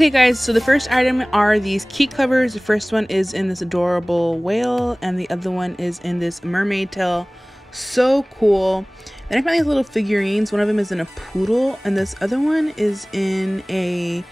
Okay guys, so the first item are these key covers. The first one is in this adorable whale and the other one is in this mermaid tail. So cool. Then I found these little figurines. One of them is in a poodle and this other one is in a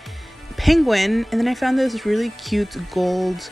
penguin. And then I found this really cute gold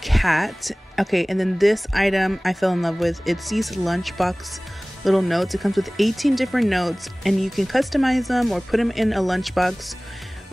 cat. Okay, and then this item I fell in love with. It's these lunchbox little notes. It comes with 18 different notes and you can customize them or put them in a lunchbox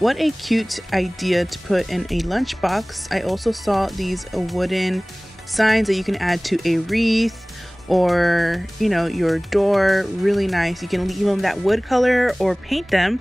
what a cute idea to put in a lunchbox. I also saw these wooden signs that you can add to a wreath or, you know, your door. Really nice. You can leave them that wood color or paint them.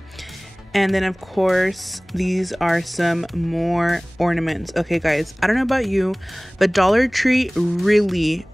And then, of course, these are some more ornaments. Okay, guys, I don't know about you, but Dollar Tree really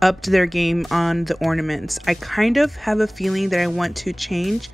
upped their game on the ornaments. I kind of have a feeling that I want to change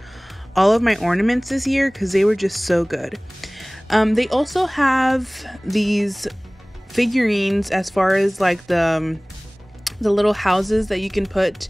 all of my ornaments this year because they were just so good. Um, they also have these figurines as far as like the um, the little houses that you can put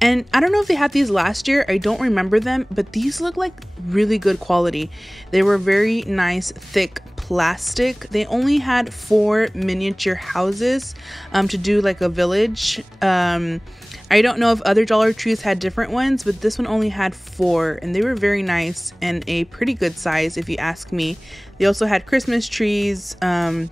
and I don't know if they had these last year, I don't remember them, but these look like really good quality. They were very nice, thick plastic. They only had four miniature houses um, to do like a village. Um, I don't know if other Dollar Trees had different ones, but this one only had four, and they were very nice and a pretty good size, if you ask me. They also had Christmas trees um,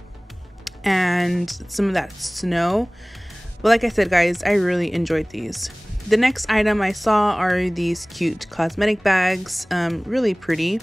and some of that snow. But like I said, guys, I really enjoyed these. The next item I saw are these cute cosmetic bags, um, really pretty.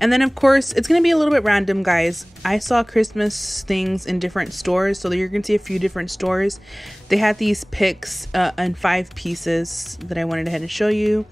And then, of course, it's going to be a little bit random, guys. I saw Christmas things in different stores, so you're going to see a few different stores. They had these picks uh, five pieces that I wanted to head and show you.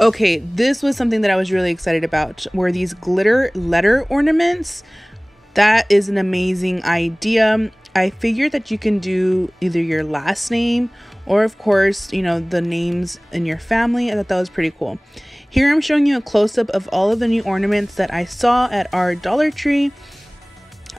Okay, this was something that I was really excited about, were these glitter letter ornaments. That is an amazing idea. I figured that you can do either your last name or, of course, you know, the names in your family. I thought that was pretty cool. Here I'm showing you a close-up of all of the new ornaments that I saw at our Dollar Tree.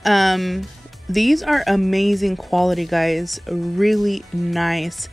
Um, these are amazing quality, guys. Really nice.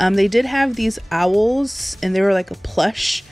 Um, they did have these owls, and they were like a plush.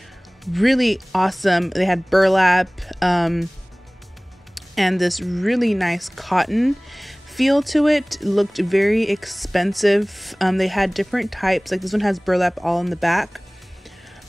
Really awesome. They had burlap um, and this really nice cotton feel to it. Looked very expensive. Um, they had different types. Like this one has burlap all in the back.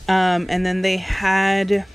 Um, and then they had.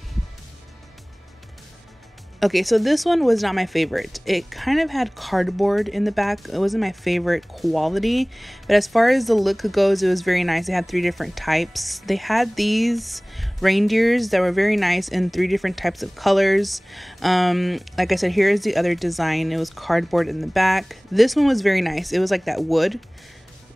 Okay, so this one was not my favorite. It kind of had cardboard in the back. It wasn't my favorite quality, but as far as the look goes, it was very nice. They had three different types. They had these reindeers that were very nice in three different types of colors. Um, like I said, here is the other design. It was cardboard in the back. This one was very nice. It was like that wood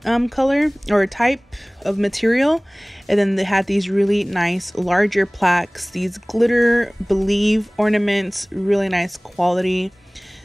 um, color or type of material. And then they had these really nice larger plaques, these glitter believe ornaments, really nice quality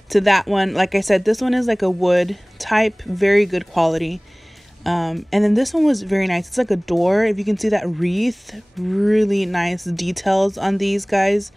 to that one. Like I said, this one is like a wood type, very good quality. Um, and then this one was very nice. It's like a door. If you can see that wreath, really nice details on these guys.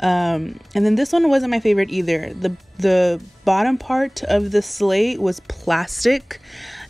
Um, and then this one wasn't my favorite either. The the bottom part of the slate was plastic.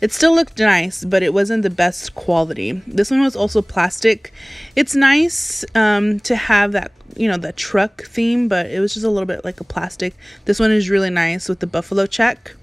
It still looked nice, but it wasn't the best quality. This one was also plastic. It's nice um, to have that, you know, that truck theme, but it was just a little bit like a plastic. This one is really nice with the buffalo check.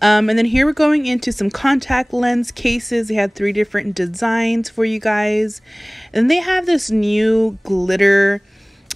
Um, and then here we're going into some contact lens cases. They had three different designs for you guys. And they have this new glitter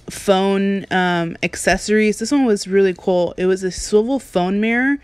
phone um, accessories. This one was really cool. It was a swivel phone mirror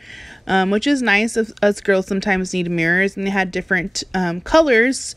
um, which is nice. Us girls sometimes need mirrors, and they had different um, colors,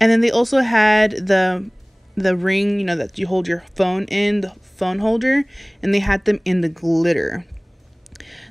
and then they also had the the ring, you know, that you hold your phone in, the phone holder, and they had them in the glitter.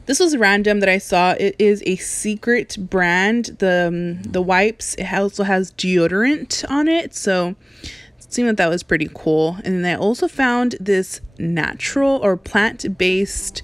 This was random that I saw. It is a secret brand. The um, the wipes. It also has deodorant on it, so seemed that that was pretty cool. And then I also found this natural or plant based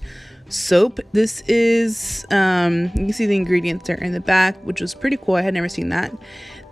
soap. This is, um, you can see the ingredients there in the back, which was pretty cool. I had never seen that.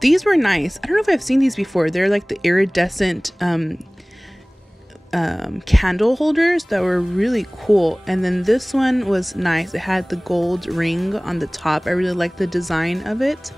These were nice. I don't know if I've seen these before. They're like the iridescent um, um, candle holders that were really cool. And then this one was nice. It had the gold ring on the top. I really like the design of it.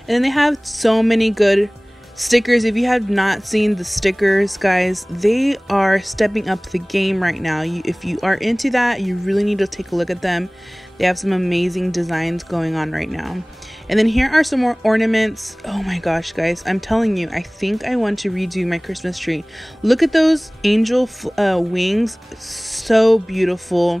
And then they have so many good stickers if you have not seen the stickers guys they are stepping up the game right now. You, if you are into that you really need to take a look at them. They have some amazing designs going on right now. And then here are some more ornaments. Oh my gosh guys i'm telling you i think i want to redo my christmas tree. Look at those angel uh, wings. So beautiful.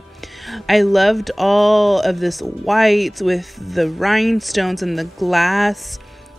I loved all of this white with the rhinestones and the glass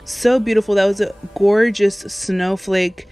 so beautiful. That was a gorgeous snowflake.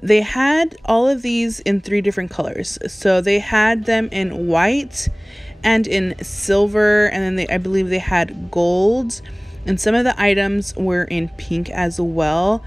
They had all of these in three different colors. So they had them in white and in silver, and then they, I believe they had gold. And some of the items were in pink as well.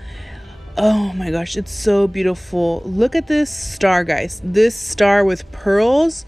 Oh my gosh, it's so beautiful. Look at this star, guys. This star with pearls.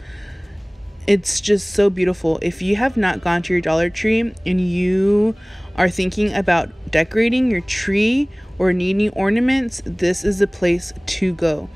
It's just so beautiful. If you have not gone to your Dollar Tree and you are thinking about decorating your tree or needing ornaments, this is the place to go.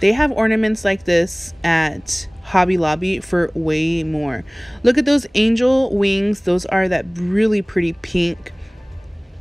They have ornaments like this at Hobby Lobby for way more. Look at those angel wings. Those are that really pretty pink.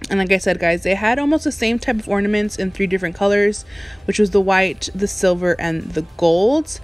And like I said, guys, they had almost the same type of ornaments in three different colors, which was the white, the silver, and the gold.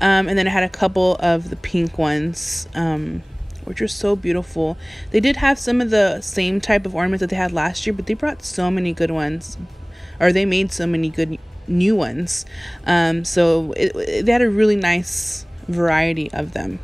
Um, and then it had a couple of the pink ones. Um, which are so beautiful. They did have some of the same type of ornaments that they had last year, but they brought so many good ones, or they made so many good new ones. Um, so it, it, they had a really nice variety of them.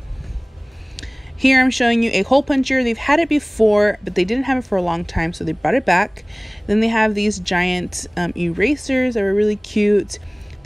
Here I'm showing you a hole puncher. They've had it before, but they didn't have it for a long time, so they brought it back. Then they have these giant um, erasers that were really cute.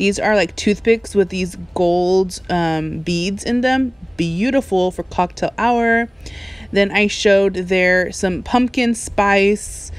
These are like toothpicks with these gold um, beads in them beautiful for cocktail hour. Then I showed there some pumpkin spice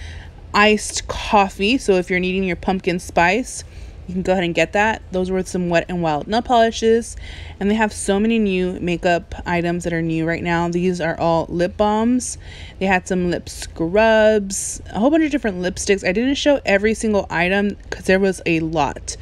iced coffee. So if you're needing your pumpkin spice, you can go ahead and get that. Those were some wet and wild nail polishes. And they have so many new makeup items that are new right now. These are all lip balms. They had some lip scrubs, a whole bunch of different lipsticks. I didn't show every single item because there was a lot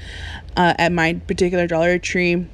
uh, at my particular Dollar Tree.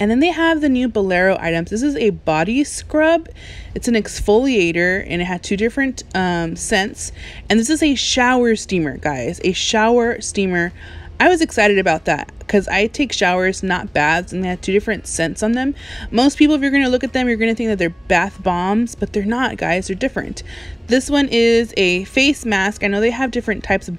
And then they have the new Bolero items. This is a body scrub. It's an exfoliator and it had two different um, scents. And this is a shower steamer, guys. A shower steamer. I was excited about that because I take showers, not baths, and they had two different scents on them. Most people, if you're going to look at them, you're going to think that they're bath bombs, but they're not, guys. They're different. This one is a face mask. I know they have different types of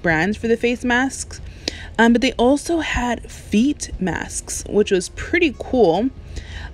brands for the face masks. Um, but they also had feet masks, which was pretty cool.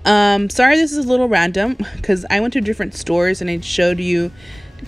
Um, sorry, this is a little random because I went to different stores and I showed you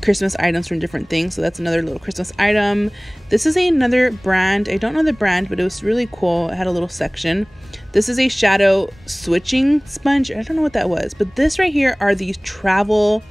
Christmas items from different things. So that's another little Christmas item. This is another brand. I don't know the brand, but it was really cool. It had a little section. This is a shadow switching sponge. I don't know what that was, but this right here are these travel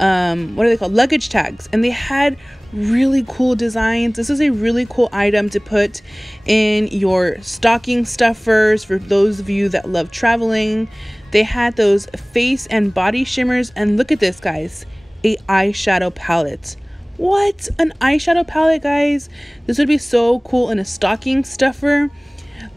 um what are they called luggage tags and they had really cool designs. This is a really cool item to put in your stocking stuffers for those of you that love traveling. They had those face and body shimmers and look at this guys, a eyeshadow palette. What? An eyeshadow palette, guys? This would be so cool in a stocking stuffer.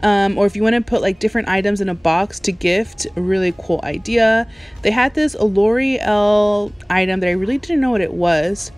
Um, or if you want to put like different items in a box to gift, really cool idea. They had this L'Oreal item that I really didn't know what it was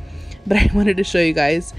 but I wanted to show you guys.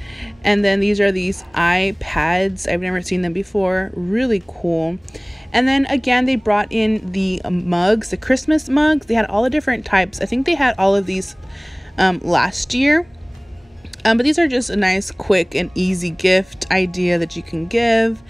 And then these are these eye pads. I've never seen them before. Really cool. And then again, they brought in the mugs, the Christmas mugs. They had all the different types. I think they had all of these um, last year. Um, but these are just a nice, quick, and easy gift idea that you can give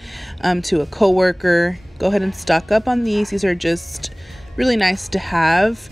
um, to a coworker. Go ahead and stock up on these. These are just really nice to have.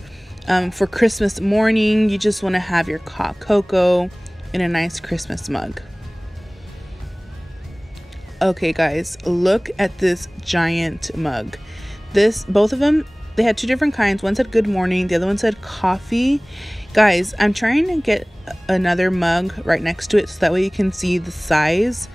Um, for Christmas morning, you just want to have your hot cocoa in a nice Christmas mug. Okay, guys, look at this giant mug. This, both of them, they had two different kinds. One said good morning, the other one said coffee. Guys, I'm trying to get another mug right next to it so that way you can see the size.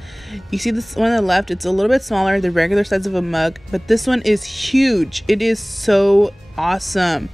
You see this one on the left, it's a little bit smaller, the regular size of a mug, but this one is huge. It is so awesome.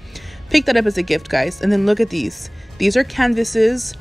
Pick that up as a gift, guys. And then look at these. These are canvases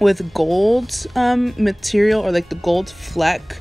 with gold um, material or like the gold fleck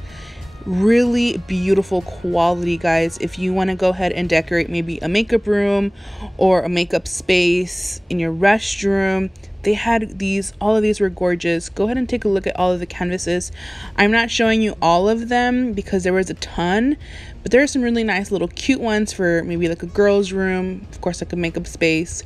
really beautiful quality guys. If you want to go ahead and decorate maybe a makeup room or a makeup space in your restroom they had these all of these were gorgeous. Go ahead and take a look at all of the canvases. I'm not showing you all of them because there was a ton but there are some really nice little cute ones for maybe like a girl's room of course like a makeup space.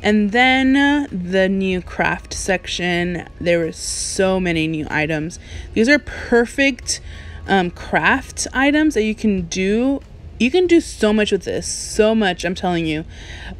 And then the new craft section. There were so many new items. These are perfect um, craft items that you can do you can do so much with this so much i'm telling you.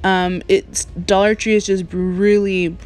Um, it's dollar tree is just really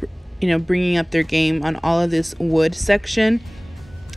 you know bringing up their game on all of this wood section.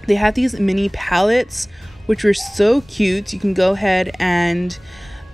They have these mini palettes which were so cute. You can go ahead and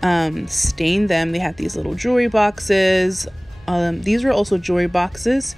um, stain them. They have these little jewelry boxes. Um, these were also jewelry boxes.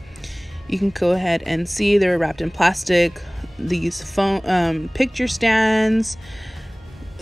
You can go ahead and see they're wrapped in plastic these phone um, picture stands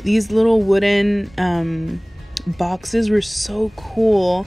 these little wooden um, boxes were so cool.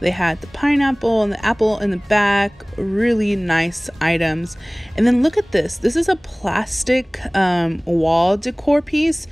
They had the pineapple and the apple in the back, really nice items. And then look at this this is a plastic um, wall decor piece.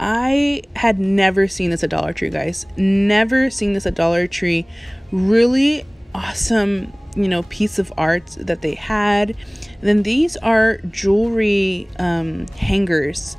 I had never seen this at Dollar Tree, guys. Never seen this at Dollar Tree. Really awesome, you know, piece of art that they had. And then these are jewelry um, hangers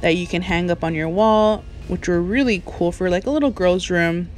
that you can hang up on your wall, which were really cool for like a little girl's room.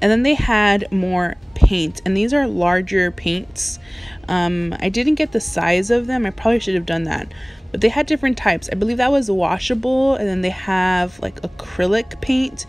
And then they had more paint, and these are larger paints. Um, I didn't get the size of them, I probably should have done that. But they had different types. I believe that was washable, and then they have like acrylic paint.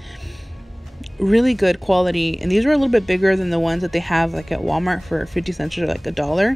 Really good quality. And these were a little bit bigger than the ones that they have like at Walmart for 50 cents or like a dollar.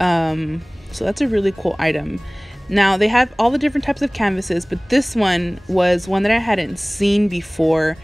Um, so that's a really cool item. Now they have all the different types of canvases, but this one was one that I hadn't seen before.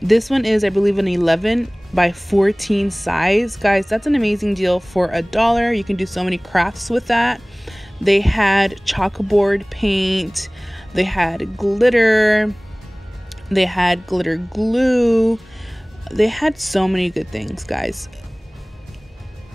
This one is, I believe, an 11 by 14 size. Guys, that's an amazing deal for a dollar. You can do so many crafts with that. They had chalkboard paint, they had glitter, they had glitter glue. They had so many good things, guys.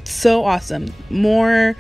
So awesome. More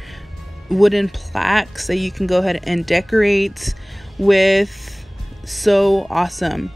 wooden plaques that you can go ahead and decorate with. So awesome.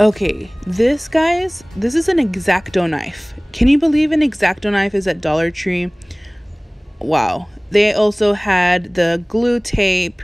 Okay, this guys, this is an X-Acto knife. Can you believe an X-Acto knife is at Dollar Tree? Wow. They also had the glue tape.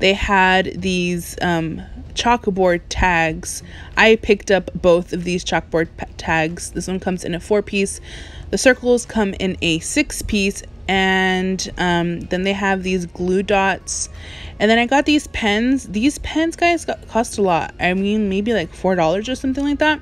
They had these um, chalkboard tags. I picked up both of these chalkboard tags. This one comes in a four piece. The circles come in a six piece and um, then they have these glue dots. And then i got these pens. These pens guys got, cost a lot. I mean maybe like four dollars or something like that.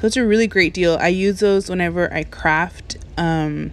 So it's a really great deal. I use those whenever i craft um,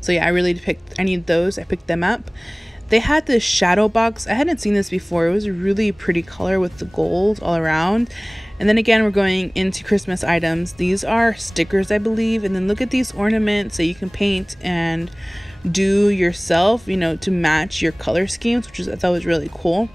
so yeah i really picked i need those. I picked them up. They had this shadow box. I hadn't seen this before. It was a really pretty color with the gold all around and then again we're going into christmas items these are stickers i believe and then look at these ornaments that you can paint and do yourself, you know, to match your color schemes, which is I thought was really cool.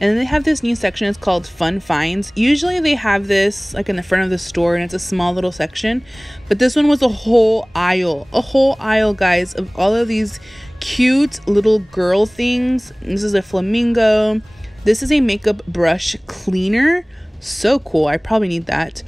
And then they have this new section, it's called Fun Finds. Usually they have this like in the front of the store and it's a small little section. But this one was a whole aisle, a whole aisle, guys, of all of these cute little girl things. This is a flamingo. This is a makeup brush cleaner. So cool. I probably need that.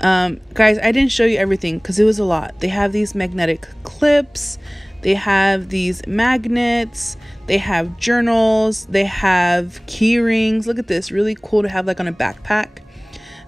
Um, guys, I didn't show you everything because it was a lot. They have these magnetic clips. They have these magnets, they have journals, they have key rings. Look at this, really cool to have like on a backpack.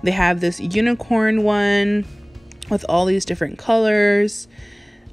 They have this unicorn one with all these different colors.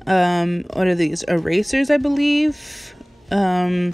Um, what are these? Erasers, I believe. Um,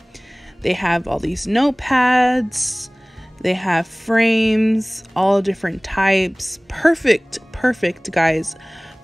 they have all these notepads. They have frames, all different types. Perfect, perfect, guys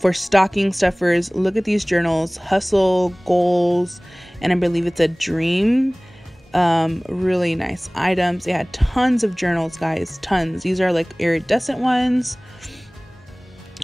for stocking stuffers, look at these journals Hustle, Goals, and I believe it's a Dream. Um, really nice items. They had tons of journals, guys. Tons. These are like iridescent ones.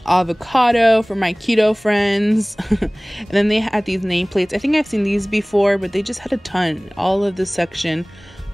Avocado for my keto friends. and then they had these nameplates. I think I've seen these before, but they just had a ton. All of this section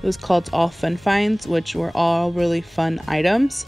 was called All Fun Finds, which were all really fun items.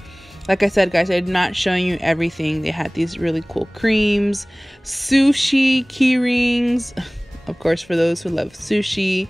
Like I said, guys, I'm not showing you everything. They had these really cool creams, sushi key rings, of course, for those who love sushi.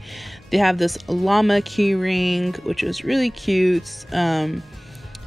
They have this llama key ring, which was really cute. Um,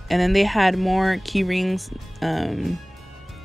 and then they had more key rings. Um,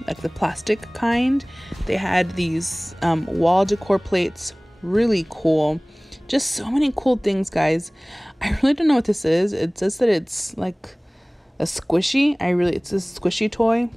like the plastic kind. They had these um, wall decor plates, really cool. Just so many cool things, guys. I really don't know what this is. It says that it's like a squishy. I really, it's a squishy toy.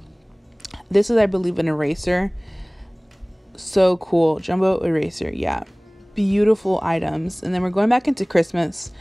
This is, I believe, an eraser. So cool. Jumbo eraser. Yeah. Beautiful items. And then we're going back into Christmas.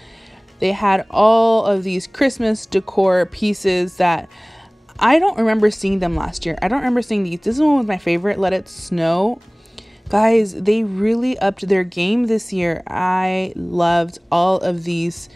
They had all of these Christmas decor pieces that I don't remember seeing them last year. I don't remember seeing these. This one was my favorite. Let It Snow. Guys, they really upped their game this year. I loved all of these.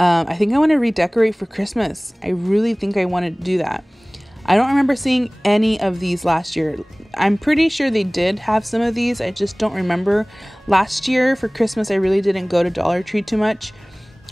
Um, I think I want to redecorate for Christmas. I really think I want to do that. I don't remember seeing any of these last year. I'm pretty sure they did have some of these. I just don't remember. Last year for Christmas, I really didn't go to Dollar Tree too much.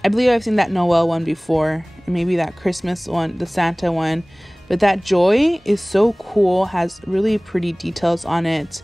I believe I've seen that Noel one before, maybe that Christmas one, the Santa one. But that joy is so cool, has really pretty details on it.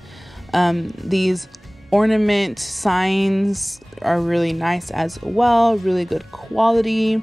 Um, these ornament signs are really nice as well, really good quality.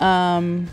Um,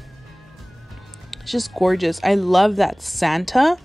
it's just gorgeous. I love that Santa.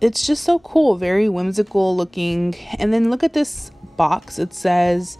It's just so cool, very whimsical looking. And then look at this box. It says,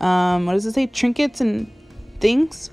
um, what does it say? Trinkets and things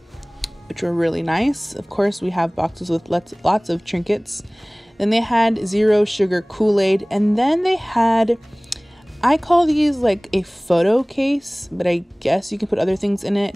which were really nice. Of course, we have boxes with lots, lots of trinkets. Then they had zero sugar Kool Aid, and then they had, I call these like a photo case, but I guess you can put other things in it.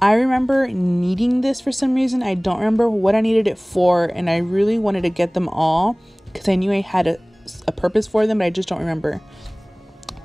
I remember needing this for some reason. I don't remember what I needed it for, and I really wanted to get them all because I knew I had a, a purpose for them, but I just don't remember.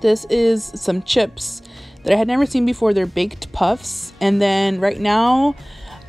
This is some chips that I had never seen before. They're baked puffs, and then right now,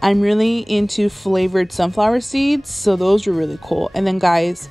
I'm really into flavored sunflower seeds, so those were really cool. And then, guys,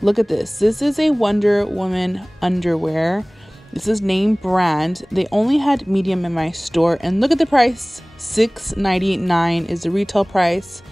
look at this. This is a Wonder Woman underwear. This is name brand. They only had medium in my store, and look at the price. $6.99 is the retail price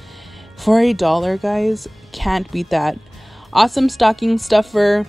for a dollar, guys. Can't beat that. Awesome stocking stuffer.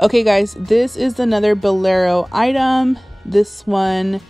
Okay, guys, this is another Bolero item. This one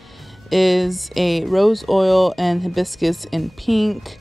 is a rose oil and hibiscus in pink.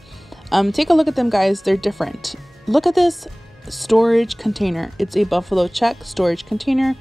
Um, take a look at them, guys. They're different. Look at this storage container. It's a buffalo check storage container.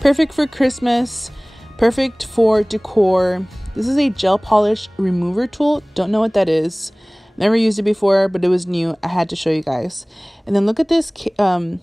Perfect for Christmas. Perfect for decor. This is a gel polish remover tool. Don't know what that is. Never used it before, but it was new. I had to show you guys. And then look at this um,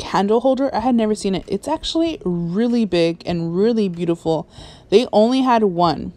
candle holder. I had never seen it. It's actually really big and really beautiful. They only had one.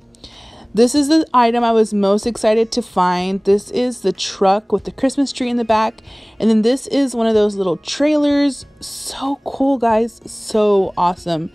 This is the item I was most excited to find. This is the truck with the Christmas tree in the back. And then this is one of those little trailers. So cool, guys. So awesome.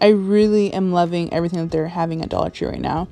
I really am loving everything that they're having at Dollar Tree right now.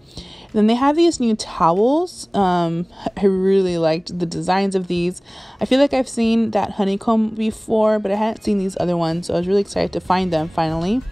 Then they have these new towels. Um, I really liked the designs of these. I feel like I've seen that honeycomb before, but I hadn't seen these other ones, so I was really excited to find them finally.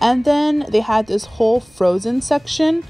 And then they had this whole frozen section,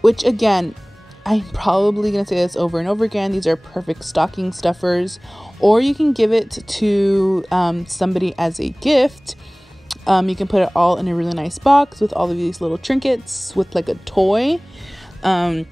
which again, I'm probably going to say this over and over again. These are perfect stocking stuffers, or you can give it to um, somebody as a gift. Um, you can put it all in a really nice box with all of these little trinkets with like a toy. Um,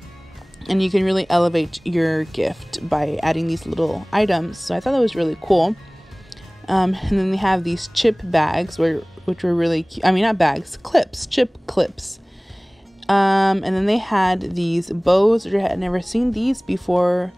and you can really elevate your gift by adding these little items. So I thought that was really cool. Um, and then they have these chip bags, where which were really cute. I mean, not bags, clips, chip clips. Um, and then they had these bows, which I had never seen these before.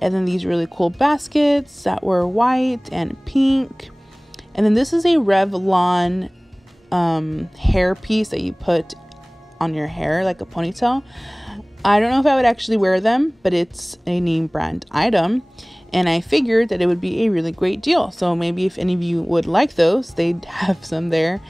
And then these really cool baskets that were white and pink. And then this is a Revlon um, hair piece that you put on your hair, like a ponytail. I don't know if I would actually wear them, but it's a name brand item. And I figured that it would be a really great deal. So maybe if any of you would like those, they'd have some there.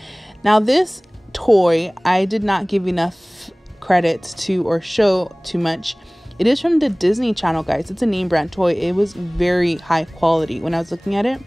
Now, this toy, I did not give enough credit to or show too much. It is from the Disney Channel, guys. It's a name brand toy. It was very high quality when I was looking at it.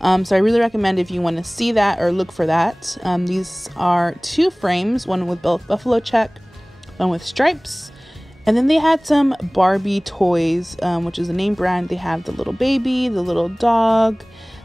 Um, so I really recommend if you want to see that or look for that. Um, these are two frames, one with both buffalo check, one with stripes. And then they had some Barbie toys, um, which is a name brand. They have the little baby, the little dog,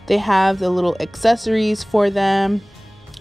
they have the little accessories for them.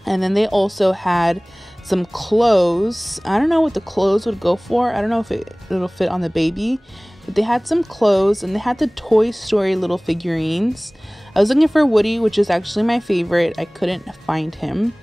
And then they also had some clothes. I don't know what the clothes would go for. I don't know if it, it'll fit on the baby, But they had some clothes and they had the Toy Story little figurines. I was looking for Woody, which is actually my favorite. I couldn't find him.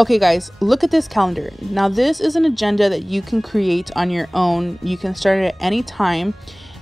Okay, guys, look at this calendar. Now, this is an agenda that you can create on your own. You can start it at any time.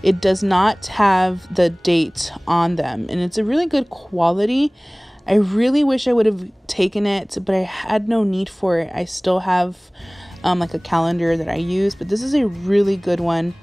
It does not have the date on them, and it's a really good quality. I really wish I would have taken it, but I had no need for it. I still have um, like a calendar that I use, but this is a really good one.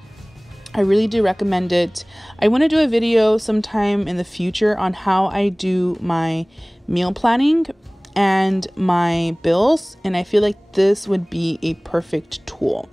I really do recommend it. I want to do a video sometime in the future on how I do my meal planning and my bills, and I feel like this would be a perfect tool.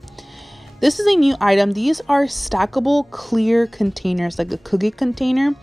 This is a new item. These are stackable clear containers, like a cookie container,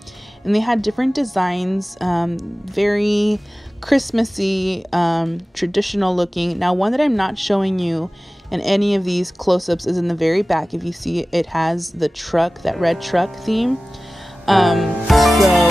and they had different designs, um, very Christmassy, um, traditional looking. Now, one that I'm not showing you in any of these close-ups is in the very back. If you see, it has the truck, that red truck theme. Um, so,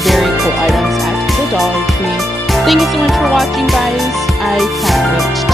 very cool items at the Dollar Tree. Thank you so much for watching, guys. I can't wait